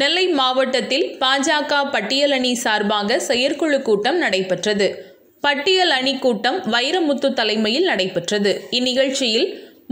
நெல்லை மாவட்டத்தில் பாஜக பட்டியல் அணி சார்பாக செயற்குழு கூட்டம் நடைபெற்றது. பட்டியல் அணி கூட்டம் வைரமுத்து தலைமையில் நடைபெற்றது. இந்நிகழ்ச்சியில்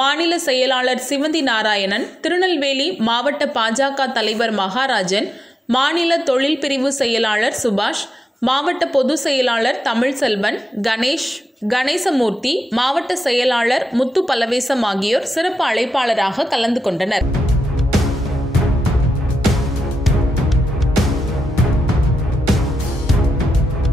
மாநில செயலாளர் சிவந்தி நாராயணன் திருநெல்வேலி மாவட்ட பாஜக தலைவர் மகாராஜன் மாநில தொழில் பிரிவு செயலாளர் சுபாஷ் மாவட்ட பொதுச் செயலாளர் தமிழ்செல்வன் கணேஷ் கணேசமூர்த்தி மாவட்ட செயலாளர் முத்து பலவேசம் ஆகியோர் சிறப்பு அழைப்பாளராக கலந்து கொண்டனர்.